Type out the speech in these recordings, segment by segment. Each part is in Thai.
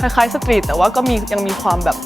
คล้ายๆสตรีทแต่ว่าก็มียังมีความแบบ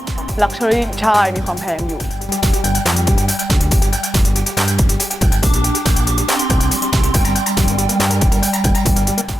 ลักชัวรี่ใช่มีความแพงอยู่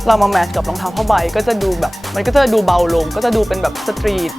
เรามาแมทกับรองเท้าผ้าใบก็จะดูแบบ มันก็จะดูเบาลง ก็จะดูเป็นแบบสตรีท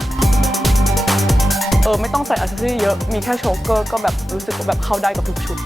เออไม่ต้องใส่อัซเซอรี่เยอะมีแค่โชกเกอร์ก็แบบรู้สึกว่าแบบเข้าได้กับทุกชุด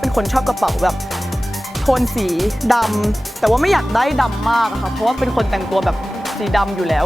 เป็นคนชอบกระเป๋าแบบ โทนสีดำแต่ว่าไม่อยากได้ดำมากอะค่ะ เพราะว่าเป็นคนแต่งตัวแบบสีดำอยู่แล้ว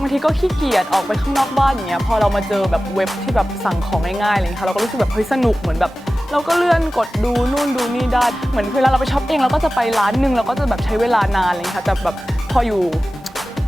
บางทีก็ขี้เกียจออกไปข้างนอกบ้านอย่างเงี้ยพอเรามาเจอแบบเว็บที่แบบสั่งของง่ายๆอะไรเงี้ยค่ะเราก็รู้สึกแบบเฮ้ยสนุกเหมือนแบบ เราก็เลื่อนกดดูนู่นดูนี่ได้เหมือนเวลาเราไปช็อปเองเราก็จะไปร้านหนึ่งเราก็จะแบบใช้เวลานานอะไรเงี้ยค่ะแต่แบบพออยู่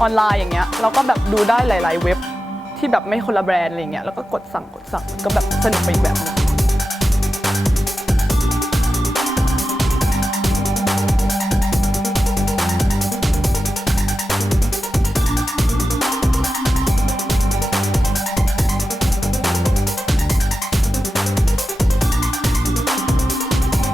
ออนไลน์อย่างเงี้ยเราก็แบบดูได้หลาย ๆ เว็บที่แบบไม่คนละแบรนด์อะไรเงี้ยแล้วก็กดสั่งกดสั่งก็แบบสนุกไปอีกแบบนึง